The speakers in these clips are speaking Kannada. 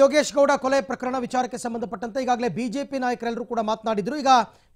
ಯೋಗೇಶ್ ಗೌಡ ಕೊಲೆ ಪ್ರಕರಣ ವಿಚಾರಕ್ಕೆ ಸಂಬಂಧಪಟ್ಟಂತೆ ಈಗಾಗಲೇ ಬಿಜೆಪಿ ನಾಯಕರೆಲ್ಲರೂ ಕೂಡ ಮಾತನಾಡಿದ್ರು. ಈಗ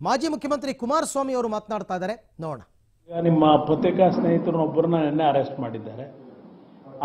ಮಾಜಿ ಮುಖ್ಯಮಂತ್ರಿ ಕುಮಾರಸ್ವಾಮಿ ಅವರು ಮಾತನಾಡ್ತಾ ಇದ್ದಾರೆ. ನೋಡೋಣ. ಈಗ ನಿಮ್ಮ ಪತ್ರಿಕಾ ಸ್ನೇಹಿತರನ್ನೊಬ್ಬರನ್ನ ನಿನ್ನೆ ಅರೆಸ್ಟ್ ಮಾಡಿದ್ದಾರೆ.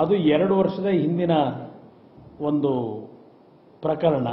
ಅದು ಎರಡು ವರ್ಷದ ಹಿಂದಿನ ಒಂದು ಪ್ರಕರಣ.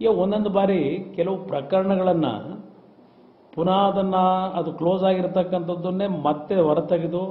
ಈಗ ಒಂದೊಂದು ಬಾರಿ ಕೆಲವು ಪ್ರಕರಣಗಳನ್ನು ಪುನಃ ಅದನ್ನು ಅದು ಕ್ಲೋಸ್ ಆಗಿರತಕ್ಕಂಥದ್ದನ್ನೇ ಮತ್ತೆ ಹೊರತೆಗೆದು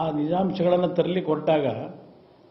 ಆ ನಿಜಾಂಶಗಳನ್ನು ತರಲಿಕ್ಕೆ ಹೊರಟಾಗ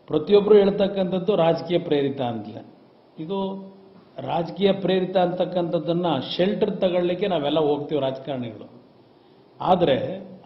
ಪ್ರತಿಯೊಬ್ಬರು ಹೇಳ್ತಕ್ಕಂಥದ್ದು ರಾಜಕೀಯ ಪ್ರೇರಿತ ಅಂತಲೇ. ಇದು ರಾಜಕೀಯ ಪ್ರೇರಿತ ಅಂತಕ್ಕಂಥದ್ದನ್ನು ಶೆಲ್ಟರ್ ತಗೊಳ್ಳಿಕ್ಕೆ ನಾವೆಲ್ಲ ಹೋಗ್ತೀವಿ ರಾಜಕಾರಣಿಗಳು. ಆದರೆ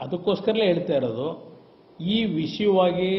ಅದಕ್ಕೋಸ್ಕರಲೇ ಹೇಳ್ತಾ ಇರೋದು, ಈ ವಿಷಯವಾಗಿ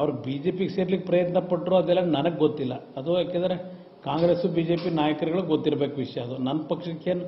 ಅವ್ರು ಬಿ ಜೆ ಪಿಗೆ ಸೇರ್ಲಿಕ್ಕೆ ಪ್ರಯತ್ನ ಪಟ್ಟರು ಅದೆಲ್ಲ ನನಗೆ ಗೊತ್ತಿಲ್ಲ. ಅದು ಯಾಕೆಂದರೆ ಕಾಂಗ್ರೆಸ್ಸು ಬಿ ಜೆ ಪಿ ನಾಯಕರುಗಳು ಗೊತ್ತಿರಬೇಕು ವಿಷಯ ಅದು. ನನ್ನ ಪಕ್ಷಕ್ಕೇನು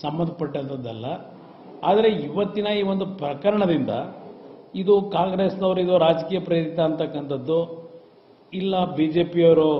ಸಂಬಂಧಪಟ್ಟಂಥದ್ದಲ್ಲ. ಆದರೆ ಇವತ್ತಿನ ಈ ಒಂದು ಪ್ರಕರಣದಿಂದ ಇದು ಕಾಂಗ್ರೆಸ್ನವರು ಇದು ರಾಜಕೀಯ ಪ್ರೇರಿತ ಅಂತಕ್ಕಂಥದ್ದು ಇಲ್ಲ ಬಿ ಜೆ ಪಿಯವರು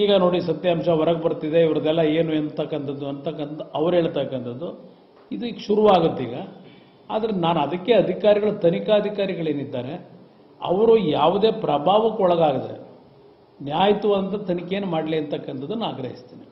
ಈಗ ನೋಡಿ ಸತ್ಯಾಂಶ ಹೊರಗೆ ಬರ್ತಿದೆ, ಇವ್ರದ್ದೆಲ್ಲ ಏನು ಎಂತಕ್ಕಂಥದ್ದು ಅಂತಕ್ಕಂಥ, ಅವ್ರು ಹೇಳ್ತಕ್ಕಂಥದ್ದು, ಇದು ಈಗ ಶುರುವಾಗುತ್ತೆ ಈಗ. ಆದರೆ ನಾನು ಅದಕ್ಕೆ ಅಧಿಕಾರಿಗಳು, ತನಿಖಾಧಿಕಾರಿಗಳೇನಿದ್ದಾರೆ, ಅವರು ಯಾವುದೇ ಪ್ರಭಾವಕ್ಕೆ ಒಳಗಾಗದೆ ಅಂತ ತನಿಖೆಯನ್ನು ಮಾಡಲಿ ಅಂತಕ್ಕಂಥದ್ದನ್ನು ಆಗ್ರಹಿಸ್ತೀನಿ.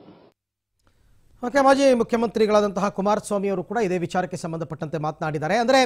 ಓಕೆ, ಮಾಜಿ ಮುಖ್ಯಮಂತ್ರಿಗಳಾದಂತಹ ಕುಮಾರಸ್ವಾಮಿ ಅವರು ಕೂಡ ಇದೇ ವಿಚಾರಕ್ಕೆ ಸಂಬಂಧಪಟ್ಟಂತೆ ಮಾತನಾಡಿದ್ದಾರೆ. ಅಂದರೆ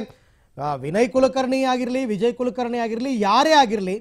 ವಿನಯ್ ಕುಲಕರ್ಣಿ ಆಗಿರಲಿ, ವಿಜಯ್ ಕುಲಕರ್ಣಿ ಆಗಿರಲಿ, ಯಾರೇ ಆಗಿರಲಿ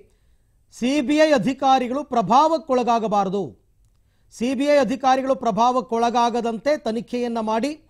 ಸಿ ಬಿ ಐ ಅಧಿಕಾರಿಗಳು ಪ್ರಭಾವಕ್ಕೊಳಗಾಗಬಾರದು. ಸಿಬಿಐ ಅಧಿಕಾರಿಗಳು ಪ್ರಭಾವಕ್ಕೊಳಗಾಗದಂತೆ ತನಿಖೆಯನ್ನು ಮಾಡಿ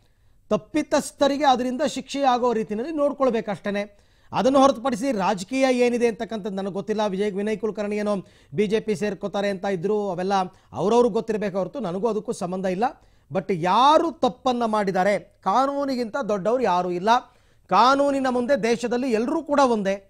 ತಪ್ಪಿತಸ್ಥರಿಗೆ ಅದರಿಂದ ಶಿಕ್ಷೆಯಾಗೋ ರೀತಿಯಲ್ಲಿ ನೋಡ್ಕೊಳ್ಬೇಕಷ್ಟೇ ಅದನ್ನು ಹೊರತುಪಡಿಸಿ ರಾಜಕೀಯ ಏನಿದೆ ಅಂತಕ್ಕಂಥದ್ದು ನನಗೆ ಗೊತ್ತಿಲ್ಲ. ವಿಜಯ್, ವಿನಯ್ ಕುಲಕರ್ಣಿ ಏನೋ ಬಿ ಜೆ ಪಿ ಸೇರ್ಕೋತಾರೆ ಅಂತ ಇದ್ರು, ಅವೆಲ್ಲ ಅವ್ರವ್ರಿಗೆ ಗೊತ್ತಿರಬೇಕು ಹೊರತು ನನಗೂ ಅದಕ್ಕೂ ಸಂಬಂಧ ಇಲ್ಲ. ಬಟ್ ಯಾರು ತಪ್ಪನ್ನು ಮಾಡಿದ್ದಾರೆ? ಕಾನೂನಿಗಿಂತ ದೊಡ್ಡವರು ಯಾರೂ ಇಲ್ಲ. ಕಾನೂನಿನ ಮುಂದೆ ದೇಶದಲ್ಲಿ ಎಲ್ಲರೂ ಕೂಡ ಒಂದೇ.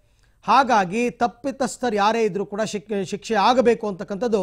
ಹಾಗಾಗಿ ತಪ್ಪಿತಸ್ಥರು ಯಾರೇ ಇದ್ರೂ ಕೂಡ ಶಿಕ್ ಶಿಕ್ಷೆ ಆಗಬೇಕು ಅಂತಕ್ಕಂಥದ್ದು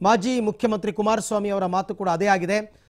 ಮಾಜಿ ಮುಖ್ಯಮಂತ್ರಿ ಕುಮಾರಸ್ವಾಮಿ ಅವರ ಮಾತು ಕೂಡ ಅದೇ ಆಗಿದೆ.